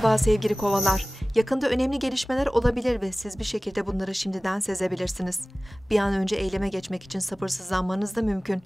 Merhaba sevgili kovalar. Yakında önemli gelişmeler olabilir ve siz bir şekilde bunları şimdiden sezebilirsiniz. Bir an önce eyleme geçmek için sabırsızlanmanız da mümkün.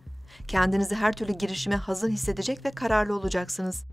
Kendinizi her türlü girişime hazır hissedecek ve kararlı olacaksınız.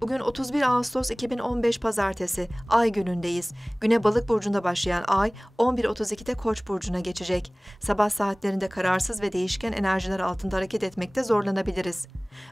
Bugün 31 Ağustos 2015 Pazartesi, Ay günündeyiz. Güne Balık burcunda başlayan Ay, 11.32'de Koç burcuna geçecek. Sabah saatlerinde kararsız ve değişken enerjiler altında hareket etmekte zorlanabiliriz.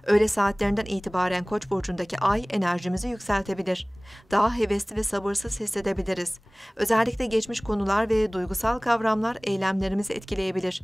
Öğle saatlerinden itibaren Koç burcundaki Ay enerjimizi yükseltebilir. Daha hevesli ve sabırsız hissedebiliriz. Özellikle geçmiş konular ve duygusal kavramlar eylemlerimizi etkileyebilir.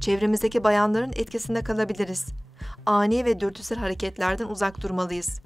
Çevremizdeki bayanların etkisinde kalabiliriz. Ani ve dürtüsel hareketlerden uzak durmalıyız.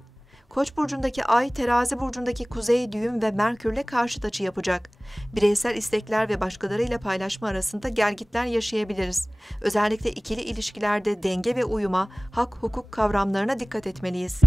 Koç burcundaki Ay, Terazi burcundaki Kuzey düğüm ve Merkürle karşıt açı yapacak. Bireysel istekler ve başkalarıyla paylaşma arasında gergitler yaşayabiliriz. Özellikle ikili ilişkilerde denge ve uyuma, hak hukuk kavramlarına dikkat etmeliyiz.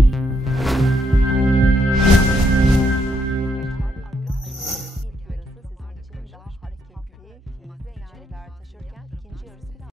Yarısı sizin için daha hareketli, taşırken ikinci yarısı